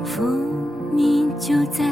仿佛你就在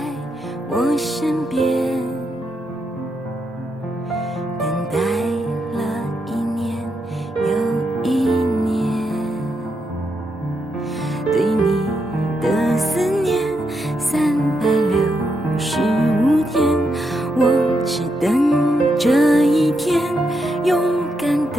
我身边，等待了一年又一年，对你的思念三百六十五天，我只等这一天，勇敢的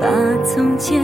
把从前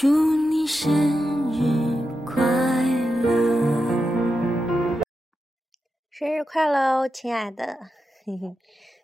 祝你生日快乐。生日快乐哦，亲爱的！嘿嘿，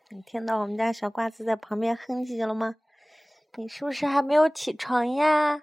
你听到我们家小瓜子在旁边哼唧了吗？你是不是还没有起床呀？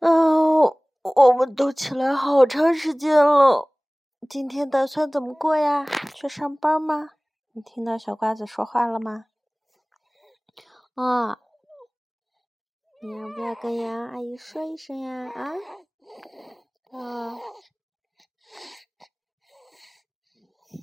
嗯、我们都起来好长时间了。今天打算怎么过呀？去上班吗？你听到小瓜子说话了吗？啊、你要不要跟杨阿姨说一声呀？啊？啊？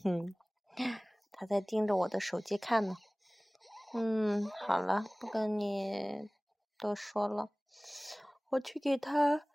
哼，他在盯着我的手机看呢。嗯，好了，不跟你多说了，我去给他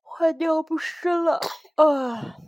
换尿不湿了。啊，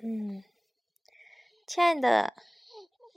嗯，亲爱的，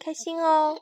开心哦。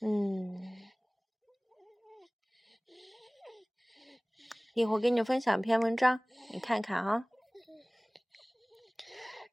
嗯。一会儿给你分享一篇文章，你看看啊。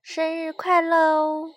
生日快乐哦！